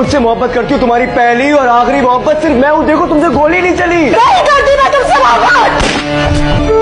मुझसे मोहब्बत करती हूँ तुम्हारी पहली और आखिरी मोहब्बत सिर्फ़ मैं हूँ देखो तुमसे गोली नहीं चली। नहीं करती मैं तुमसे मोहब्बत!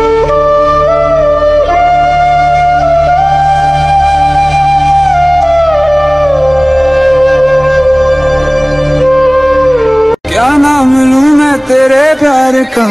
क्या नाम लूँ मैं तेरे प्यार का?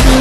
तू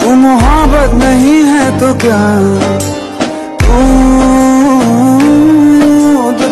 तू मोहब्बत नहीं है तो क्या?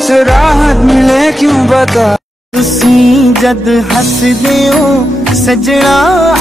तुझसे राहत मिले क्यों बता ਤੁਸੀਂ ਜਦ ਹੱਸਦੇ ਹੋ ਸਜਣਾ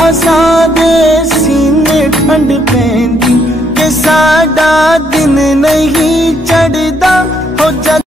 ਅਸਾਂ ਦੇ ਸੀਨੇ ਠੰਡ ਪੈਂਦੀ ਕਿ ਸਾਡਾ ਦਿਨ ਨਹੀਂ ਚੜਦਾ ਹੋ ਜਦ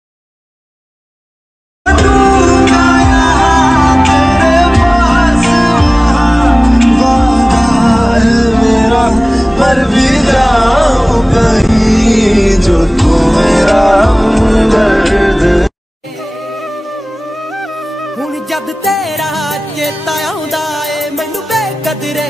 ਜਦ ਤੇਰਾ ਚੇਤਾ ਆਉਂਦਾ ਏ ਮੈਨੂੰ ਬੇਕਦਰੇ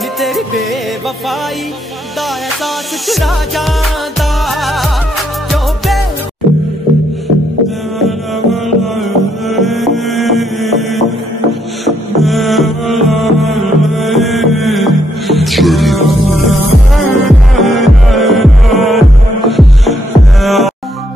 ਨੀ ਤੇਰੀ ਬੇਵਫਾਈ ਦਾ ਅਹਿਸਾਸ ਚੁਰਾ ਜਾਂਦਾ ਕਿਉਂ ਬੇ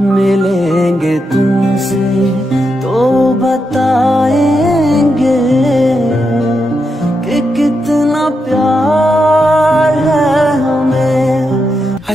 मिलेंगे तुमसे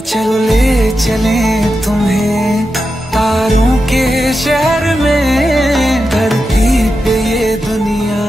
चलो ले चले तुम्हें। तारों के शहर में, धरती पे ये दुनिया,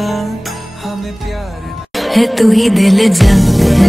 हमें प्यार है। तू ही दिल जा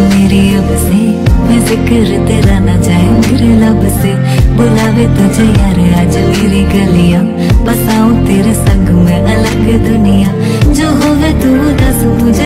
मेरी अब से। मैं ज़िक्र तेरा ना चाहे मेरे लब से। बुलावे तुझे यार, आज मेरी गलिया। बसाऊं तेरे संग में अलग दुनिया। जो होवे तू दस मुझे